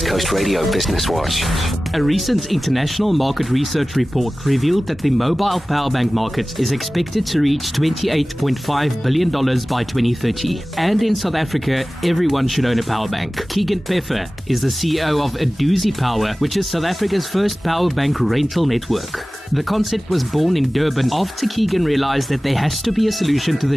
East Coast Radio Business Watch. A recent international market research report revealed that the mobile power bank market is expected to reach $28.5 billion by 2030. And in South Africa, everyone should own a power bank. Keegan Peffer is the CEO of Adoozy Power, which is South Africa's first power bank rental network. The concept was born in Durban after Keegan realized that there has to be a solution to the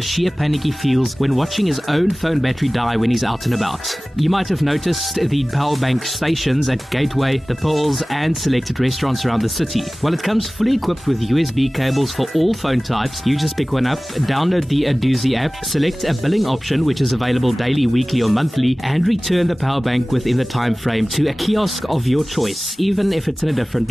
sheer panic he feels when watching his own phone battery die when he's out and about. You might have noticed the power bank stations at Gateway, the Pearls, and selected restaurants around the city. While it comes fully equipped with USB cables for all phone types, you just pick one up, download the Adoozy app, select a billing option which is available daily, weekly, or monthly, and return the power bank within the time frame to a kiosk of your choice, even if it's in a different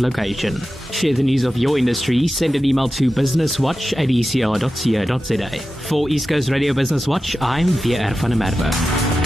location. Share the news of your industry, send an email to businesswatch at ecr.co.za. For East Coast Radio Business Watch, I'm VR van der Merwe.